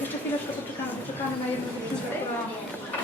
Jeszcze chwileczkę poczekamy, poczekamy na jedno zdjęcie.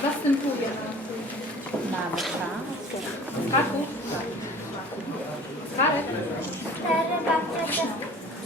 Następuje nam kaków, karek. Cztery babcie się,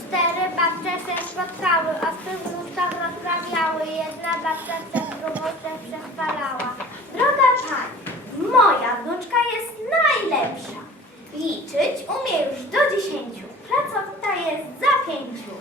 cztery babcie się spotkały, a w tych ustach rozprawiały. Jedna babcia się z drugą się przechwalała. Droga pani, moja wnuczka jest najlepsza. Liczyć umie już do dziesięciu. Pracowita jest za pięciu.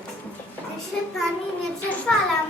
Ty się pani nie przechwala,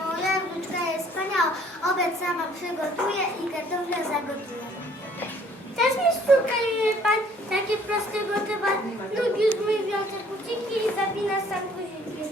Obiad sama przygotuje i kartofle zagotuje. Też mi szukaj pan takie proste gotowanie. Już mój wiąże kuciki i zapina sam guziki.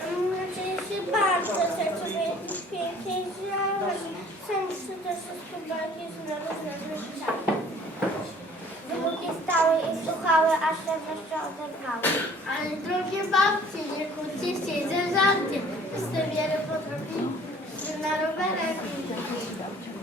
Czuję się bardzo sercowo pięknie działać. Sam muszę też spróbować znowu znowu życzać. Drugie stały i słuchały, aż się wreszcie oderwały. Ale drogie babcie, nie kłóćcie się ze żarciem. Wszyscy wiele potrafi że na rowerach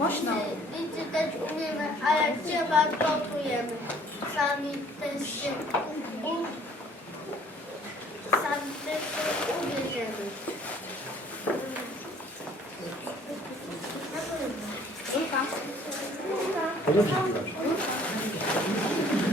Głośno. Liczy też umiemy, a jak trzeba, gotujemy. Sami też się. Sami też się ubierzemy.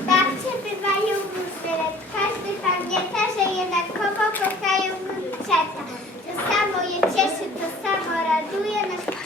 Babcie bywają różne, każdy pamięta, że jednakowo kochają wnuczata. To samo je cieszy, to samo raduje nas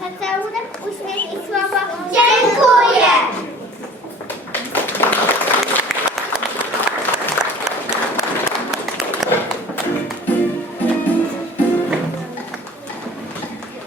pocałunek, uśmiech i słowo Dziękuję!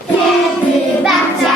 Kiedy babcia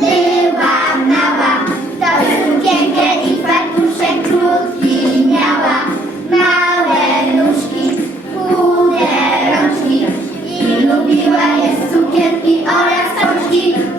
była mała, to sukienkę i fartuszek krótki miała. Małe nóżki, chude rączki i lubiła je sukienki oraz pączki.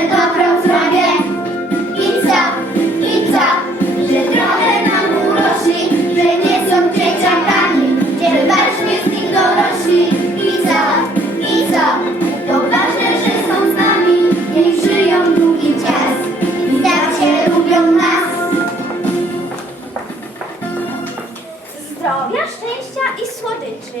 Zdrowia, szczęścia i słodyczy.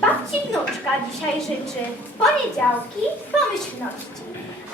Babci wnuczka dzisiaj życzy. W poniedziałki pomyślności,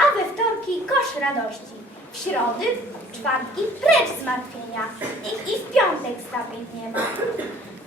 a we wtorki kosz radości. W środy, w czwartki precz zmartwienia. I, I w piątek stawień nie ma.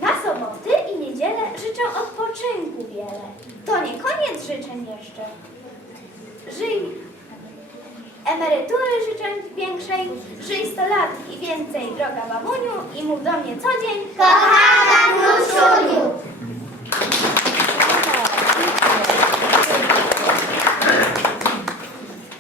Na soboty i niedzielę życzę odpoczynku wiele. To nie koniec życzeń jeszcze. Żyj Emerytury życzę większej, żyj 100 lat i więcej, droga babuniu, i mów do mnie co dzień. Kochana wnuczuniu,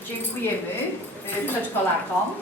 Dziękujemy y, przedszkolakom.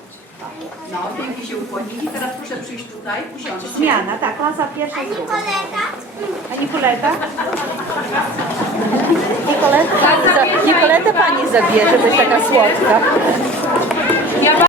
No, pięknie się ukłonili. Teraz proszę przyjść tutaj, usiąść. Zmiana, tak, klasa pierwsza, a druga. Nikoleta? A Nikoleta? Nikoleta pani, zabierze, bo jest taka słodka.